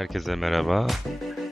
Herkese merhaba.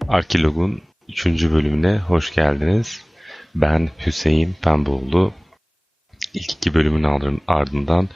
Arkilog'un 3. bölümüne hoş geldiniz. Ben Hüseyin Pembeoğlu. İlk iki bölümün ardından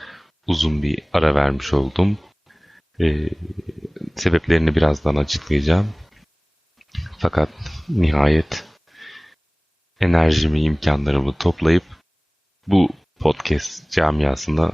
uzun bir ara vermiş oldum. Ee, sebeplerini birazdan açıklayacağım. Fakat nihayet enerjimi, imkanlarımı toplayıp bu podcast camiasına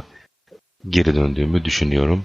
geri döndüğümü düşünüyorum.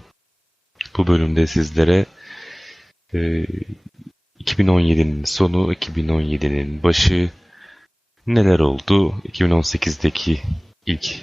Bu bölümde sizlere 2017'nin e, sonu, 2017'nin başı, neler oldu, 2018'deki ilk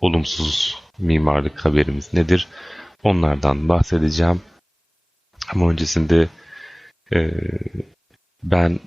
olumsuz mimarlık haberimiz nedir, onlardan bahsedeceğim. Ama öncesinde e, ben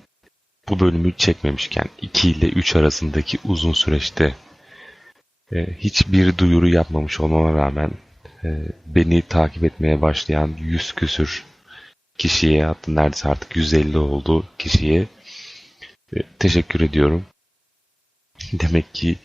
bu bölümü çekmemişken 2 ile 3 arasındaki uzun süreçte e, hiçbir duyuru yapmamış olmama rağmen e, beni takip etmeye başlayan 100 küsür kişiye hatta neredeyse artık 150 oldu kişiye e, teşekkür ediyorum. Demek ki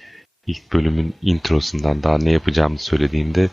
ilk bölümün introsundan daha ne yapacağımı söylediğimde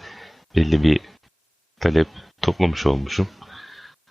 belli bir talep toplamış olmuşum.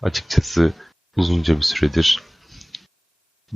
Açıkçası uzunca bir süredir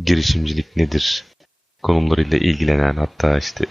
girişimcilik nedir konumlarıyla ilgilenen hatta işte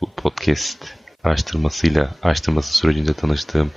bu podcast araştırmasıyla araştırması sürecinde tanıştığım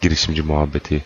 girişimci muhabbeti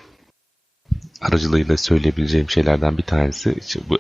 aracılığıyla söyleyebileceğim şeylerden bir tanesi işte bu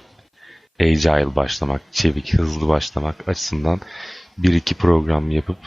agile başlamak, çevik, hızlı başlamak açısından bir iki program yapıp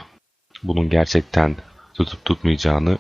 bunun gerçekten tutup tutmayacağını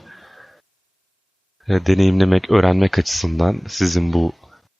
e, deneyimlemek, öğrenmek açısından sizin bu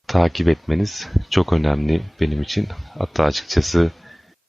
takip etmeniz çok önemli benim için. Hatta açıkçası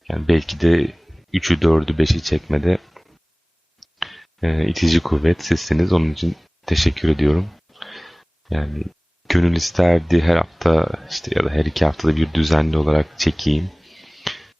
yani belki de 3'ü 4'ü 5'i çekmede e, itici kuvvet sizsiniz. Onun için teşekkür ediyorum. Yani gönül isterdi her hafta işte ya da her iki haftada bir düzenli olarak çekeyim.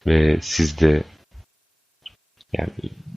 Ve siz de yani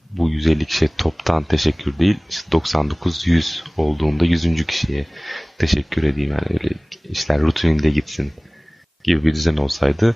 bu 150 kişiye toptan teşekkür değil, işte 99-100 olduğunda 100. kişiye teşekkür edeyim. Yani öyle işler rutininde gitsin gibi bir düzen olsaydı.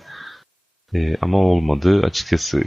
E, ama olmadı. Açıkçası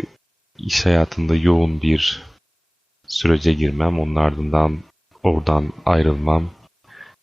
iş hayatında yoğun bir sürece girmem, onun ardından oradan ayrılmam,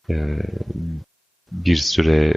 e, bir süre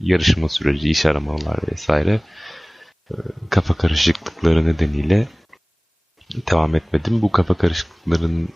yarışma süreci, iş aramalar vesaire e, kafa karışıklıkları nedeniyle devam etmedim. Bu kafa karışıklıkların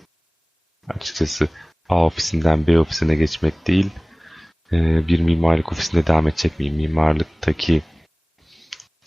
açıkçası A ofisinden B ofisine geçmek değil, e, bir mimarlık ofisinde devam edecek miyim? Mimarlıktaki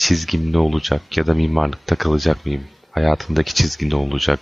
çizgim ne olacak ya da mimarlıkta kalacak mıyım? Hayatımdaki çizgi ne olacak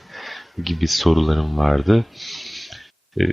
gibi sorularım vardı. E,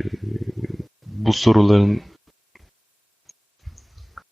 bu soruların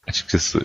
açıkçası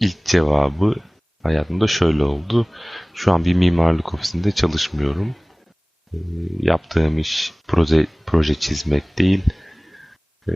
ilk cevabı hayatımda şöyle oldu. Şu an bir mimarlık ofisinde çalışmıyorum. E, yaptığım iş proje, proje çizmek değil. E,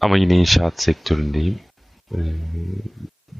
ama yine inşaat sektöründeyim. E,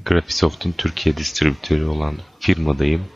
Graphisoft'un Türkiye distribütörü olan firmadayım.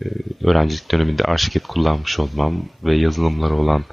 E, öğrencilik döneminde Arşiket kullanmış olmam ve yazılımlara olan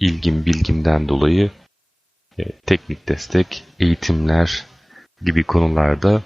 ilgim, bilgimden dolayı e, teknik destek, eğitimler gibi konularda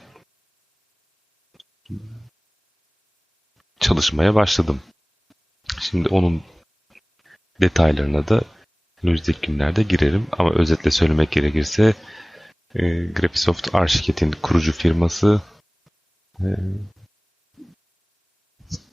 çalışmaya başladım. Şimdi onun detaylarına da önümüzdeki günlerde girerim. Ama özetle söylemek gerekirse e, Graphisoft Arşiket'in kurucu firması e,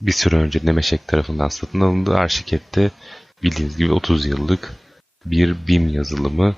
bir süre önce Nemeşek tarafından satın alındı. Arşiket'te bildiğiniz gibi 30 yıllık bir BIM yazılımı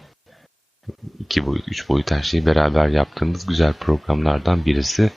iki boyut, üç boyut her şeyi beraber yaptığınız güzel programlardan birisi.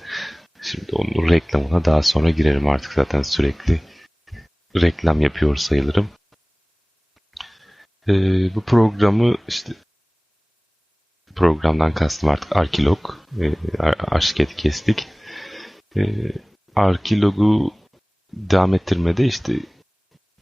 Şimdi onun reklamına daha sonra girerim artık zaten sürekli reklam yapıyor sayılırım. Ee, bu programı işte programdan kastım artık Arkilog. E, Arşiketi kestik. E, Arkilog'u devam ettirmede işte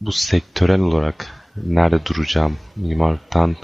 bu sektörel olarak nerede duracağım, mimarlıktan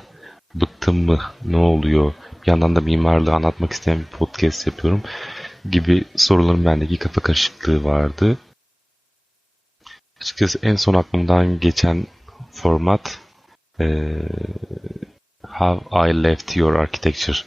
bıktım mı, ne oluyor, bir yandan da mimarlığı anlatmak isteyen bir podcast yapıyorum gibi soruların bendeki kafa karışıklığı vardı. Açıkçası en son aklımdan geçen format e, How I Left Your Architecture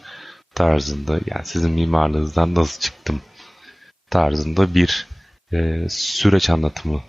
tarzında yani sizin mimarlığınızdan nasıl çıktım tarzında bir e, süreç anlatımı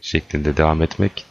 şeklinde devam etmek.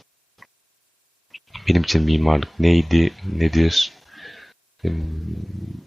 Benim için mimarlık neydi, nedir,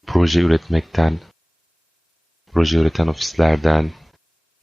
proje üretmekten, proje üreten ofislerden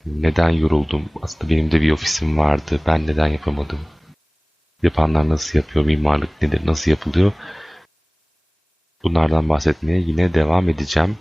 neden yoruldum? Aslında benim de bir ofisim vardı. Ben neden yapamadım? Yapanlar nasıl yapıyor? Mimarlık nedir? Nasıl yapılıyor? Bunlardan bahsetmeye yine devam edeceğim.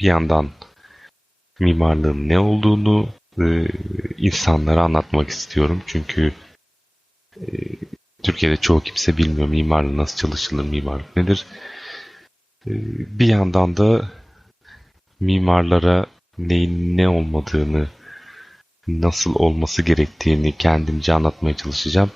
Bir yandan mimarlığın ne olduğunu e, insanlara anlatmak istiyorum. Çünkü e, Türkiye'de çoğu kimse bilmiyor mimarlık nasıl çalışılır, mimarlık nedir. E, bir yandan da mimarlara neyin ne olmadığını, nasıl olması gerektiğini kendimce anlatmaya çalışacağım.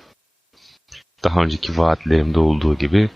Daha önceki vaatlerimde olduğu gibi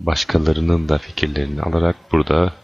başkalarının da fikirlerini alarak burada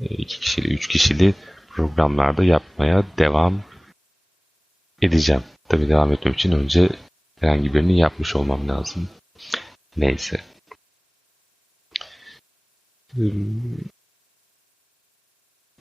e, iki kişili, üç kişili programlarda yapmaya devam edeceğim. Tabi devam etmem için önce herhangi birini yapmış olmam lazım. Neyse.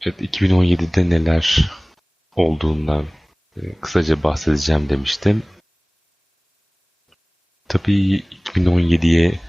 Evet 2017'de neler olduğundan e, kısaca bahsedeceğim demiştim. Tabii 2017'ye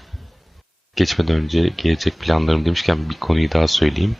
geçmeden önce gelecek planlarım demişken bir konuyu daha söyleyeyim.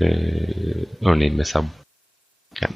Ee, örneğin mesela yani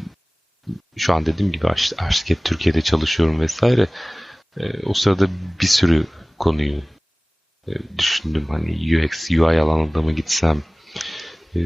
şu an dediğim gibi Arşiket Türkiye'de çalışıyorum vesaire. Ee, o sırada bir sürü konuyu e, düşündüm. Hani UX, UI alanında mı gitsem, e,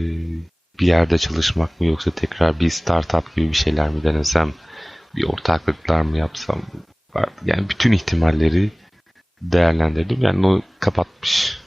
bir yerde çalışmak mı yoksa tekrar bir startup gibi bir şeyler mi denesem, bir ortaklıklar mı yapsam. Yani bütün ihtimalleri değerlendirdim. Yani o kapatmış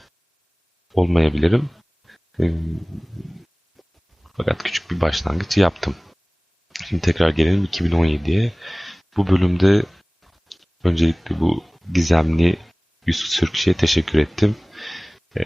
olmayabilirim. Fakat küçük bir başlangıç yaptım. Şimdi tekrar gelelim 2017'ye. Bu bölümde öncelikle bu gizemli Yusuf Sürkşi'ye teşekkür ettim. Ee,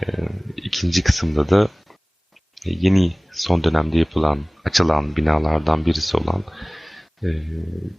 ikinci kısımda da yeni son dönemde yapılan, açılan binalardan birisi olan e,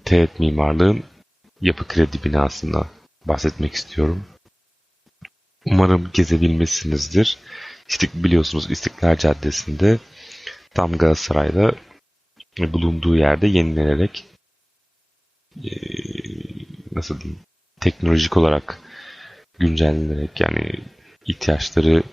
Teğet Mimarlığın Yapı Kredi binasına bahsetmek istiyorum. Umarım gezebilmişsinizdir. İstik, biliyorsunuz İstiklal Caddesi'nde tam Galatasaray'da bulunduğu yerde yenilenerek e, nasıl diyeyim teknolojik olarak güncellenerek yani ihtiyaçları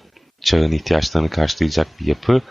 çağın ihtiyaçlarını karşılayacak bir yapı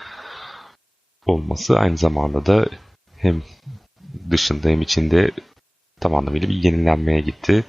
olması aynı zamanda da hem dışında hem içinde tam anlamıyla bir yenilenmeye gitti.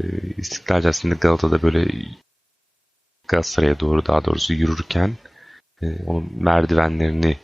Ee, İstiklal Caddesi'nde Galata'da böyle Galatasaray'a doğru daha doğrusu yürürken e, onun merdivenlerini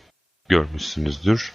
görmüşsünüzdür.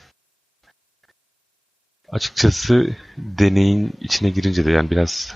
Açıkçası deneyin içine girince de yani biraz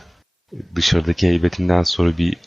dışarıdaki heybetinden sonra bir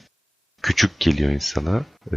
küçük geliyor insana. E,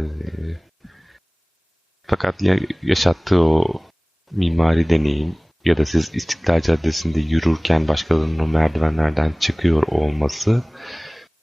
fakat yaşattığı o mimari deneyim ya da siz İstiklal Caddesi'nde yürürken başkalarının o merdivenlerden çıkıyor olması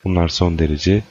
bunlar son derece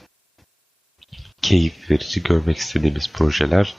keyif verici görmek istediğimiz projeler.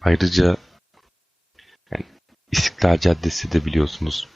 Ayrıca yani İstiklal Caddesi de biliyorsunuz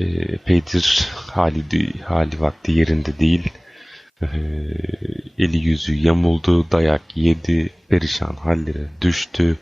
e, epeydir hali, hali vakti yerinde değil. E, eli yüzü yamuldu, dayak yedi, perişan hallere düştü.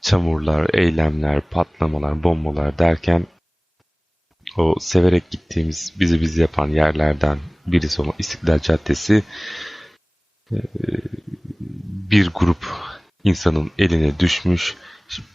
Çamurlar, eylemler, patlamalar, bombalar derken o severek gittiğimiz bizi bizi yapan yerlerden birisi olan İstiklal Caddesi e, bir grup insanın eline düşmüş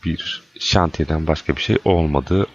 bir şantiyeden başka bir şey olmadı.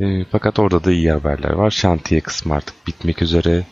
E, fakat orada da iyi haberler var. Şantiye kısmı artık bitmek üzere.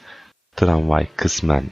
Tramvay kısmen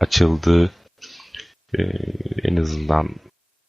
açıldı. E, en azından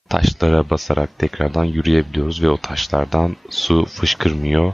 taşlara basarak tekrardan yürüyebiliyoruz ve o taşlardan su fışkırmıyor.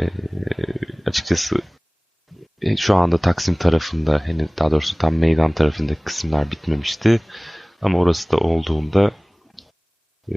E, açıkçası e, şu anda Taksim tarafında henüz daha doğrusu tam meydan tarafında kısımlar bitmemişti. Ama orası da olduğunda e,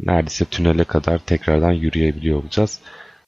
neredeyse tünele kadar tekrardan yürüyebiliyor olacağız.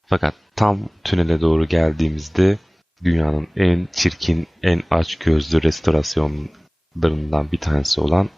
Fakat tam tünele doğru geldiğimizde dünyanın en çirkin, en aç gözlü restorasyonlarından bir tanesi olan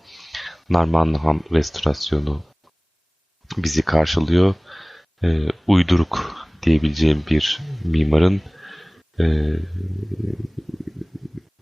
Narmanhan restorasyonu bizi karşılıyor. E, uyduruk diyebileceğim bir mimarın e,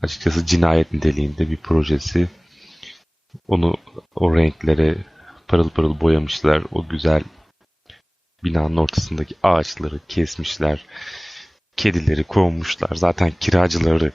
açıkçası cinayet niteliğinde bir projesi. Onu o renklere parıl parıl boyamışlar. O güzel binanın ortasındaki ağaçları kesmişler. Kedileri kovmuşlar. Zaten kiracıları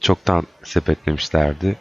çoktan sepetlemişlerdi.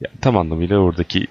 Yani tam anlamıyla oradaki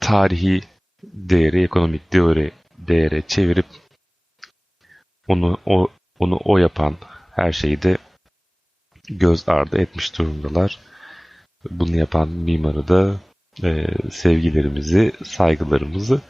tarihi değeri, ekonomik değeri, değere çevirip onu o onu o yapan her şeyi de göz ardı etmiş durumdalar. Bunu yapan mimarı da e, sevgilerimizi, saygılarımızı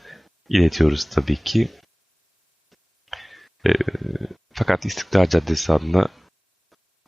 iletiyoruz tabii ki. E, fakat İstiklal Caddesi adına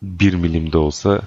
bir milimde olsa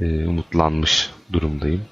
e, umutlanmış durumdayım.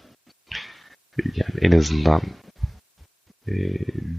Yani en azından e,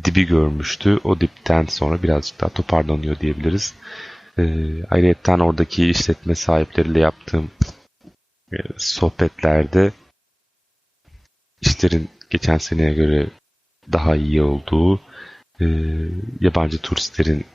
dibi görmüştü. O dipten sonra birazcık daha toparlanıyor diyebiliriz. E, ayrıca oradaki işletme sahipleriyle yaptığım e, sohbetlerde işlerin geçen seneye göre daha iyi olduğu, e, yabancı turistlerin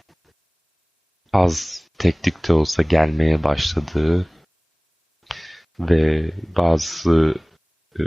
az teknikte olsa gelmeye başladığı ve bazı e,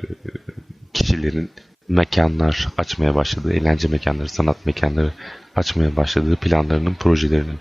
kişilerin mekanlar açmaya başladığı, eğlence mekanları, sanat mekanları açmaya başladığı planlarının, projelerinin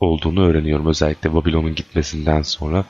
olduğunu öğreniyorum. Özellikle Babilon'un gitmesinden sonra.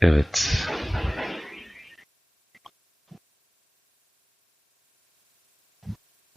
Evet.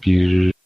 Bir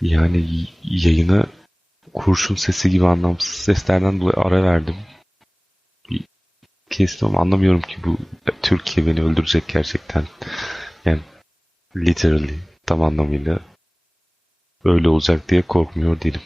yani yayına kurşun sesi gibi anlamsız seslerden dolayı ara verdim. Kestim anlamıyorum ki bu Türkiye beni öldürecek gerçekten. Yani literally tam anlamıyla öyle olacak diye korkmuyor değilim.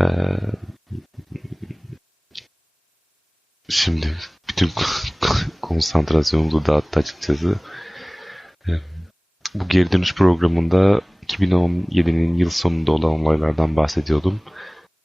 Ee, şimdi bütün konsantrasyonumu dağıttı açıkçası. Ee, bu geri dönüş programında 2017'nin yıl sonunda olan olaylardan bahsediyordum.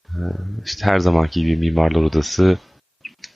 Ee, işte her zamanki gibi Mimarlar Odası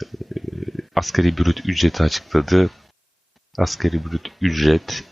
e, asgari brüt ücreti açıkladı. Asgari brüt ücret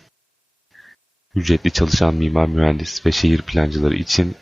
ücretli çalışan mimar, mühendis ve şehir plancıları için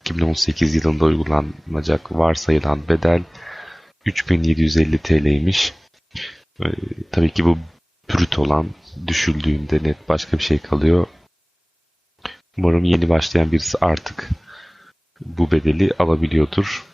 2018 yılında uygulanacak varsayılan bedel 3750 TL'ymiş. Ee, tabii ki bu brüt olan düşüldüğünde net başka bir şey kalıyor. Umarım yeni başlayan birisi artık bu bedeli alabiliyordur.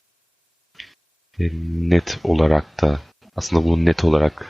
E, net olarak da aslında bunu net olarak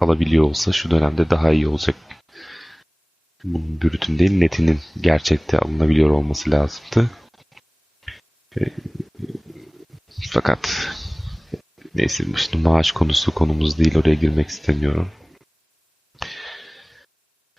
alabiliyor olsa şu dönemde daha iyi olacak. Bunun bürütün değil netinin gerçekte alınabiliyor olması lazımdı. E, fakat neyse şimdi maaş konusu konumuz değil oraya girmek istemiyorum.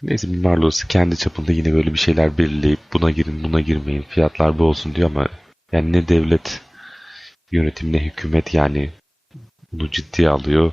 Neyse Mimar Odası kendi çapında yine böyle bir şeyler belirleyip buna girin buna girmeyin fiyatlar bu olsun diyor ama yani ne devlet yönetim ne hükümet yani bunu ciddiye alıyor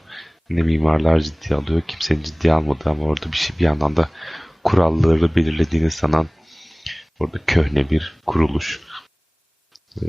ne mimarlar ciddiye alıyor kimsenin ciddiye almadığı ama orada bir şey bir yandan da kuralları belirlediğini sanan orada köhne bir kuruluş. Ee,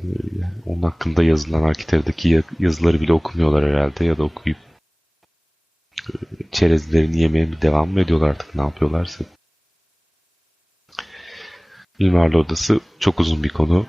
onun hakkında yazılan arkiterdeki yazıları bile okumuyorlar herhalde ya da okuyup çerezlerini yemeye mi devam mı ediyorlar artık ne yapıyorlarsa. Mimarlı Odası çok uzun bir konu.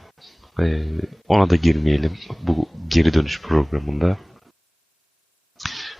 Ee, ona da girmeyelim bu geri dönüş programında.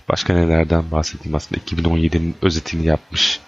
Başka nelerden bahsedeyim aslında 2017'nin özetini yapmış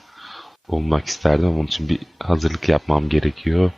olmak isterdim ama onun için bir hazırlık yapmam gerekiyor.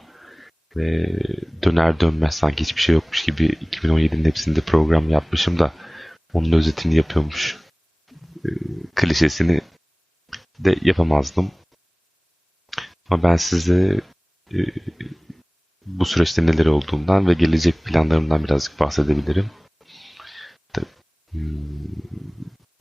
Ve döner dönmez sanki hiçbir şey yokmuş gibi 2017'nin hepsinde program yapmışım da onun özetini yapıyormuş e, klişesini de yapamazdım. Ama ben size e, bu süreçte neler olduğundan ve gelecek planlarımdan birazcık bahsedebilirim. Hmm,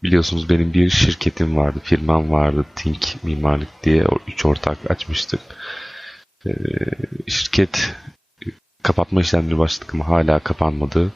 biliyorsunuz benim bir şirketim vardı, firmam vardı, Think Mimarlık diye üç ortak açmıştık. E, şirket kapatma işlemleri başladık ama hala kapanmadı.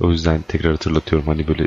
O yüzden tekrar hatırlatıyorum hani böyle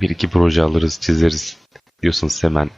bir iki proje alırız, çizeriz diyorsanız hemen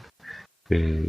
e,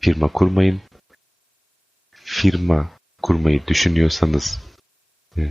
firma kurmayın. Firma kurmayı düşünüyorsanız e,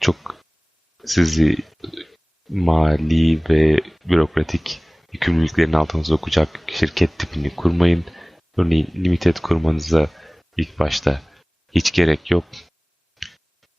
çok sizi mali ve bürokratik yükümlülüklerin altına sokacak şirket tipini kurmayın. Örneğin limited kurmanıza ilk başta hiç gerek yok.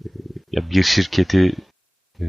E, ya bir şirketi e,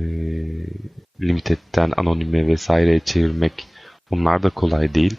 Limited'den anonime vesaireye çevirmek Onlar da kolay değil.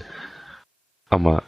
Ama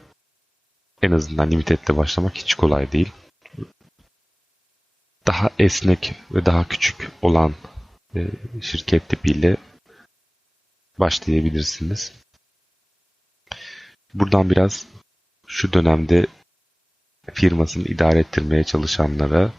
en azından limited'le başlamak hiç kolay değil. Daha esnek ve daha küçük olan e, şirket tipiyle başlayabilirsiniz. Buradan biraz şu dönemde firmasını idare ettirmeye çalışanlara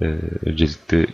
e, öncelikle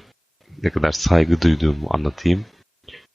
ne kadar saygı duyduğumu anlatayım.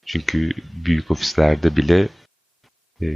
Çünkü büyük ofislerde bile e,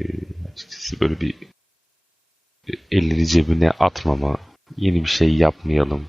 açıkçası böyle bir e, elleri cebine atmama, yeni bir şey yapmayalım,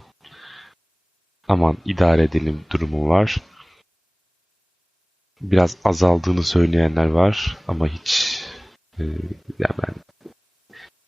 aman idare edelim durumu var. Biraz azaldığını söyleyenler var ama hiç e, yani ben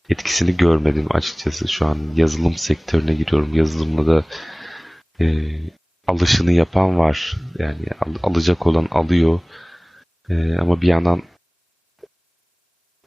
etkisini görmedim açıkçası. Şu an yazılım sektörüne giriyorum. Yazılımla da e, alışını yapan var. Yani al, alacak olan alıyor. E, ama bir yandan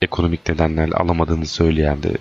ekonomik nedenlerle alamadığını söyleyen de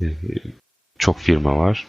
e, çok firma var.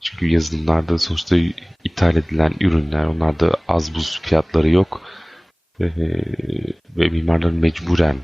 Çünkü yazılımlarda sonuçta ithal edilen ürünler, onlarda az buz fiyatları yok. E, ve mimarların mecburen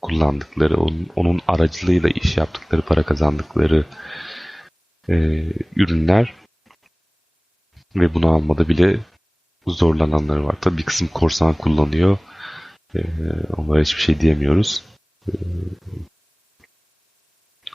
kullandıkları, onun, onun aracılığıyla iş yaptıkları, para kazandıkları e, ürünler ve bunu almada bile zorlananları var. Tabii bir kısım korsan kullanıyor. E, onlara hiçbir şey diyemiyoruz. E,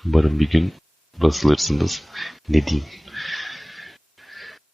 umarım bir gün basılırsınız. Ne diyeyim.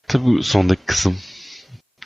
Tabii sondaki kısım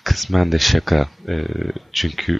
kısmen de şaka. E, çünkü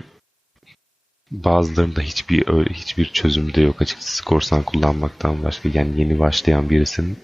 bazılarında hiçbir öyle hiçbir çözümü de yok açıkçası korsan kullanmaktan başka. Yani yeni başlayan birisinin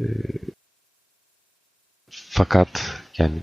e, fakat yani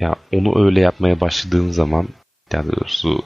ya onu öyle yapmaya başladığın zaman yani doğrusu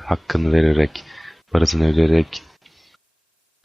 hakkını vererek parasını ödeyerek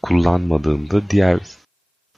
kullanmadığında diğer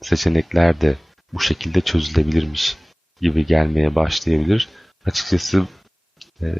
seçenekler de bu şekilde çözülebilirmiş gibi gelmeye başlayabilir. Açıkçası e,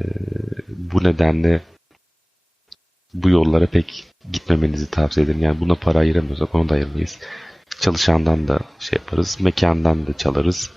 bu nedenle bu yollara pek gitmemenizi tavsiye ederim. Yani buna para ayıramıyorsak onu da ayırmayız. Çalışandan da şey yaparız, mekandan da çalarız.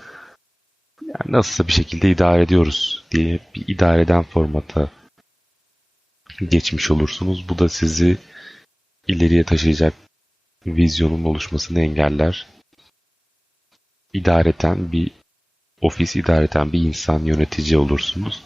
Yani nasılsa bir şekilde idare ediyoruz diye bir idareden formata geçmiş olursunuz. Bu da sizi ileriye taşıyacak vizyonun oluşmasını engeller. İdareten bir ofis idareten bir insan yönetici olursunuz.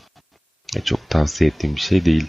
E, çok tavsiye ettiğim bir şey değil.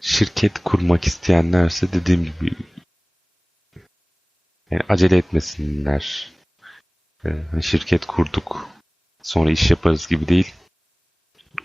Şirket kurmak isteyenlerse dediğim gibi yani acele etmesinler. E, şirket kurduk sonra iş yaparız gibi değil.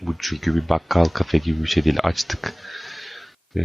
Bu çünkü bir bakkal kafe gibi bir şey değil. Açtık. E,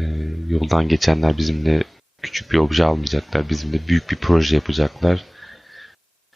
yoldan geçenler bizimle küçük bir obje almayacaklar. Bizimle büyük bir proje yapacaklar.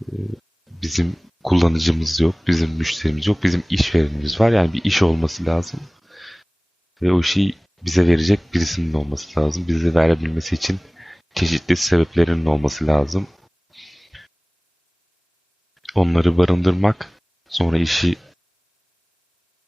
E, bizim kullanıcımız yok, bizim müşterimiz yok, bizim işverenimiz var. Yani bir iş olması lazım. Ve o işi bize verecek birisinin olması lazım. Bize verebilmesi için çeşitli sebeplerinin olması lazım. Onları barındırmak, sonra işi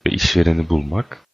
ve işvereni bulmak,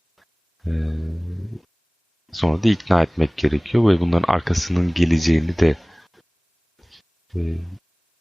sonra da ikna etmek gerekiyor ve bunların arkasının geleceğini de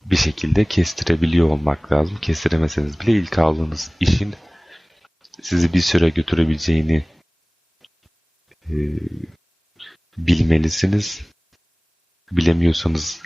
bir şekilde kestirebiliyor olmak lazım. Kestiremeseniz bile ilk aldığınız işin sizi bir süre götürebileceğini e, bilmelisiniz. Bilemiyorsanız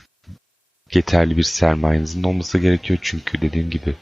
yeterli bir sermayenizin olması gerekiyor. Çünkü dediğim gibi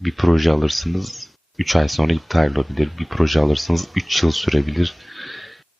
bir proje alırsınız 3 ay sonra iptal olabilir. Bir proje alırsınız 3 yıl sürebilir.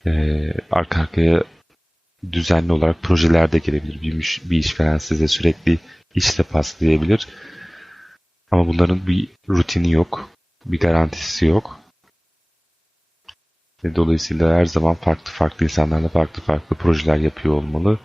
Ee, arka arkaya düzenli olarak projeler de gelebilir. Bir, bir işveren size sürekli iş de paslayabilir. Ama bunların bir rutini yok. Bir garantisi yok. Ve dolayısıyla her zaman farklı farklı insanlarla farklı farklı projeler yapıyor olmalı.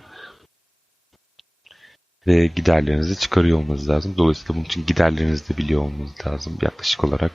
Ve giderlerinizi çıkarıyor olmanız lazım. Dolayısıyla bunun için giderlerinizi de biliyor olmanız lazım. Yaklaşık olarak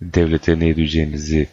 devlete ne ödeyeceğinizi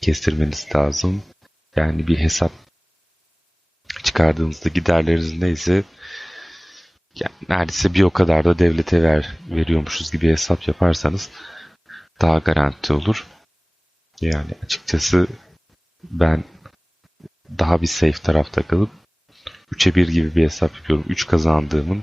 kestirmeniz lazım. Yani bir hesap çıkardığınızda giderleriniz neyse yani neredeyse bir o kadar da devlete ver veriyormuşuz gibi hesap yaparsanız daha garanti olur. Yani açıkçası ben daha bir safe tarafta kalıp 3'e 1 gibi bir hesap yapıyorum. 3 kazandığımın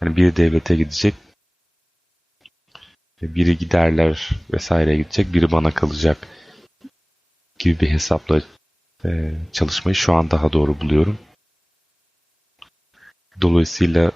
yani bir devlete gidecek biri giderler vesaireye gidecek, biri bana kalacak gibi bir hesapla e, çalışmayı şu an daha doğru buluyorum. Dolayısıyla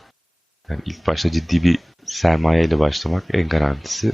yani ilk başta ciddi bir sermaye ile başlamak en garantisi.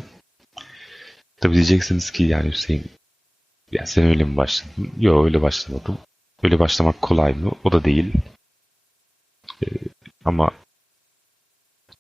Tabi diyeceksiniz ki yani Hüseyin ya sen öyle mi başladın? Yok öyle başlamadım. Öyle başlamak kolay mı? O da değil. Ama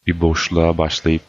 bir boşluğa başlayıp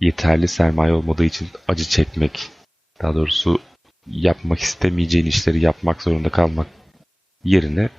yeterli sermaye olmadığı için acı çekmek, daha doğrusu yapmak istemeyeceğin işleri yapmak zorunda kalmak yerine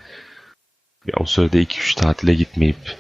o sırada 2-3 tatile gitmeyip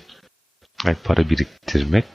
yani para biriktirmek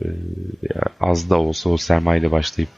e, az da olsa o sermayeyle başlayıp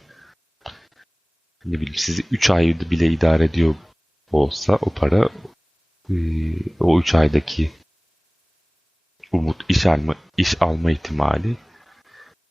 ne bileyim sizi 3 ay bile idare ediyor olsa o para o 3 aydaki umut iş alma iş alma ihtimali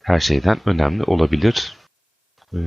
her şeyden önemli olabilir. E,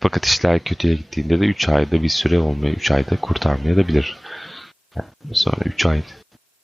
fakat işler kötüye gittiğinde de 3 ayda bir süre olmayı 3 ayda kurtarmayabilir. Yani sonra 3 ay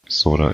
sonra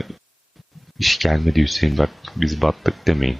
iş gelmedi Hüseyin bak biz battık demeyin.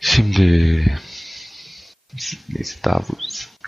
Şimdi neyse daha bu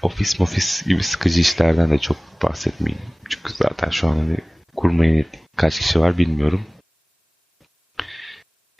ofis ofis gibi sıkıcı işlerden de çok bahsetmeyeyim. Çünkü zaten şu an hani kurmaya kaç kişi var bilmiyorum.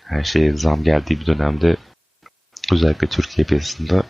Her şeye zam geldiği bir dönemde özellikle Türkiye piyasasında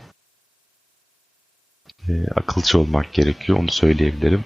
e, akılcı olmak gerekiyor. Onu söyleyebilirim.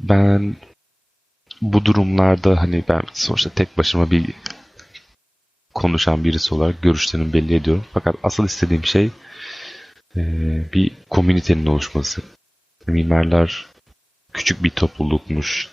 Ben bu durumlarda hani ben sonuçta tek başıma bir konuşan birisi olarak görüşlerimi belli ediyorum. Fakat asıl istediğim şey bir komünitenin oluşması. Mimarlar küçük bir toplulukmuş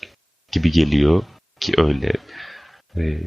gibi geliyor ki öyle. E,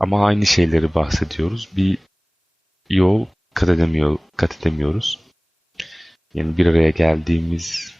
ama aynı şeyleri bahsediyoruz. Bir yol kat, edemiyor, kat edemiyoruz. Yani bir araya geldiğimiz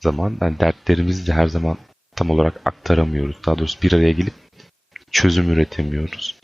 zaman yani dertlerimizi de her zaman tam olarak aktaramıyoruz. Daha doğrusu bir araya gelip çözüm üretemiyoruz.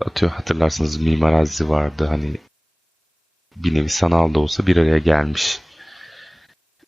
Atıyor hatırlarsınız Mimar Azizi vardı hani bir nevi sanal da olsa bir araya gelmiş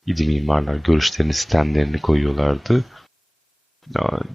idi mimarlar. Görüşlerini, sistemlerini koyuyorlardı.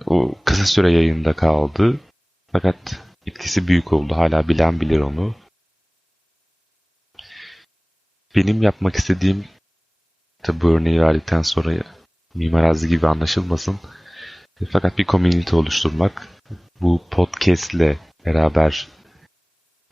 O kısa süre yayında kaldı. Fakat etkisi büyük oldu. Hala bilen bilir onu. Benim yapmak istediğim tabi bu örneği verdikten sonra Mimar Azzi gibi anlaşılmasın. Fakat bir community oluşturmak bu podcast ile beraber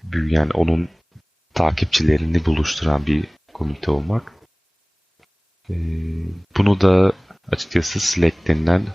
büyüyen onun takipçilerini buluşturan bir komite olmak. Ee, bunu da açıkçası Slack denilen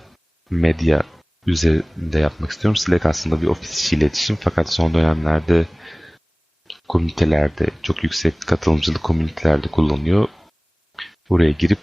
medya üzerinde yapmak istiyorum. Slack aslında bir ofis içi iletişim fakat son dönemlerde komünitelerde, çok yüksek katılımcılık komünitelerde kullanıyor. Buraya girip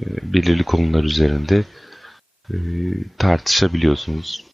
e, belirli konular üzerinde e, tartışabiliyorsunuz.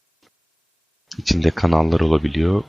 İçinde kanallar olabiliyor.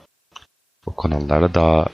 O kanallarda daha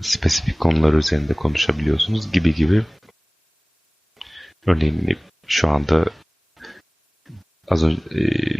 spesifik konular üzerinde konuşabiliyorsunuz gibi gibi. Örneğin şu anda az önce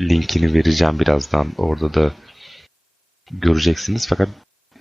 linkini vereceğim birazdan. Orada da göreceksiniz. Fakat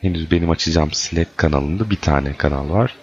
henüz benim açacağım Slack kanalında bir tane kanal var.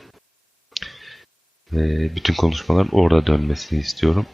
Bütün konuşmaların orada dönmesini istiyorum.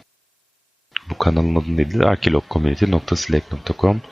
Bu kanalın adı nedir? arkeologcommunity.slack.com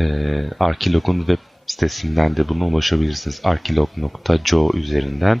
ee, Arkeolog'un web sitesinden de buna ulaşabilirsiniz. arkeolog.co üzerinden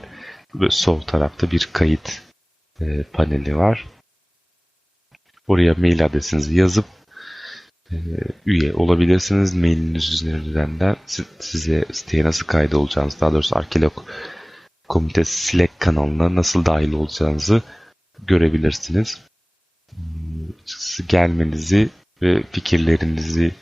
sol tarafta bir kayıt e, paneli var. Oraya mail adresinizi yazıp e, üye olabilirsiniz. Mailiniz üzerinden de size siteye nasıl kaydolacağınız, daha doğrusu arkeolog komite Slack kanalına nasıl dahil olacağınızı görebilirsiniz. Gelmenizi ve fikirlerinizi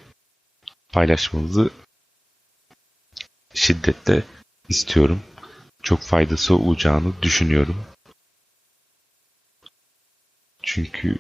paylaşmanızı şiddetle istiyorum. Çok faydası olacağını düşünüyorum. Çünkü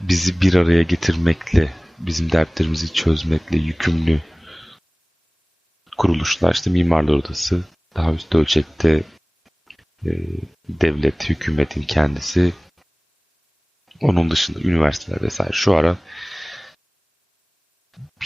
bizi bir araya getirmekle, bizim dertlerimizi çözmekle yükümlü kuruluşlar, işte Mimarlar Odası, daha üst ölçekte e, devlet, hükümetin kendisi, onun dışında üniversiteler vesaire şu ara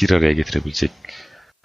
bir araya getirebilecek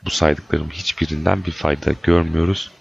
bu saydıklarım hiçbirinden bir fayda görmüyoruz.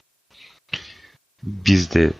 Biz de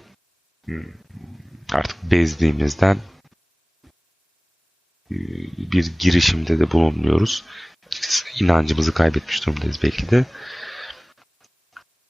hmm, artık bezdiğimizden bir girişimde de bulunmuyoruz. İnancımızı kaybetmiş durumdayız belki de.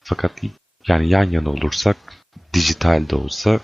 Fakat yani yan yana olursak dijital de olsa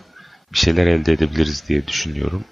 bir şeyler elde edebiliriz diye düşünüyorum.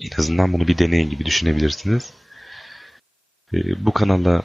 En azından bunu bir deney gibi düşünebilirsiniz. Ee, bu kanala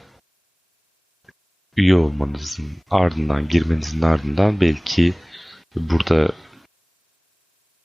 üye olmanızın ardından, girmenizin ardından belki burada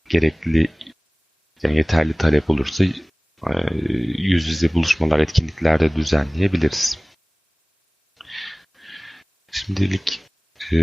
gerekli yani yeterli talep olursa e, yüz yüze buluşmalar, etkinliklerde düzenleyebiliriz. Şimdilik e,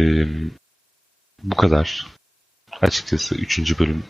bu kadar. Açıkçası 3. bölüm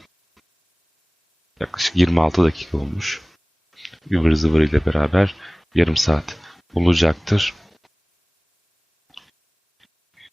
yaklaşık 26 dakika olmuş. Ivır zıvır ile beraber yarım saat olacaktır.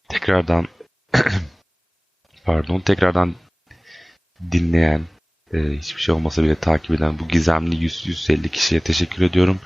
Tekrardan pardon tekrardan dinleyen e, hiçbir şey olmasa bile takip eden bu gizemli 100-150 kişiye teşekkür ediyorum.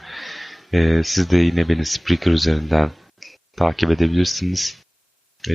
E, siz de yine beni Spreaker üzerinden takip edebilirsiniz. E,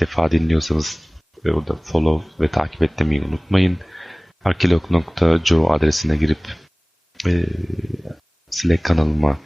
defa dinliyorsanız e, orada follow ve takip etmeyi unutmayın. arkeolog.co adresine girip e, Slack kanalıma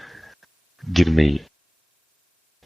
girmeyi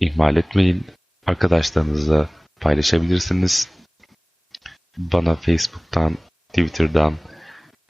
ihmal etmeyin. Arkadaşlarınızla paylaşabilirsiniz. Bana Facebook'tan, Twitter'dan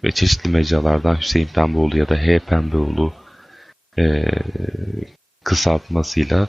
ve çeşitli mecralardan Hüseyin Pembeoğlu ya da H Pembeoğlu e, kısaltmasıyla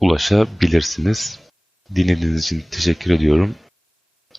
ulaşabilirsiniz. Dinlediğiniz için teşekkür ediyorum.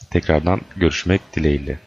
Tekrardan görüşmek dileğiyle.